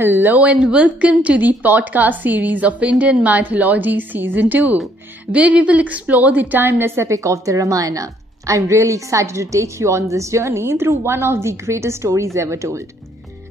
Hello and welcome to the podcast series of Indian Mythology Season 2, where we will explore the timeless epic of the Ramayana. I'm really excited to take you on this journey through one of the greatest stories ever told.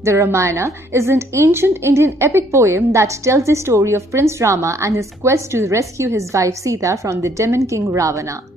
The Ramayana is an ancient Indian epic poem that tells the story of Prince Rama and his quest to rescue his wife Sita from the demon king Ravana.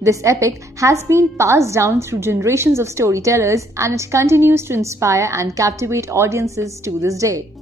This epic has been passed down through generations of storytellers and it continues to inspire and captivate audiences to this day.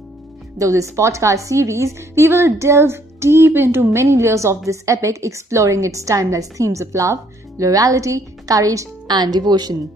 Though this podcast series, we will delve deep into many layers of this epic, exploring its timeless themes of love, loyalty, courage, and devotion.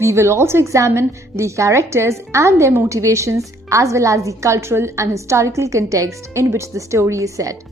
We will also examine the characters and their motivations as well as the cultural and historical context in which the story is set.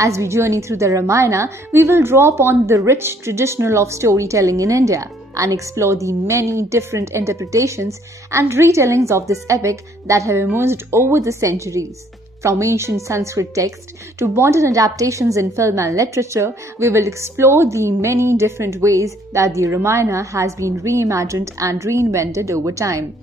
As we journey through the Ramayana, we will draw upon the rich tradition of storytelling in India and explore the many different interpretations and retellings of this epic that have emerged over the centuries. From ancient Sanskrit texts to modern adaptations in film and literature, we will explore the many different ways that the Ramayana has been reimagined and reinvented over time.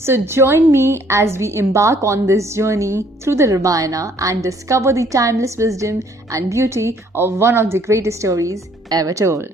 So join me as we embark on this journey through the Ramayana and discover the timeless wisdom and beauty of one of the greatest stories ever told.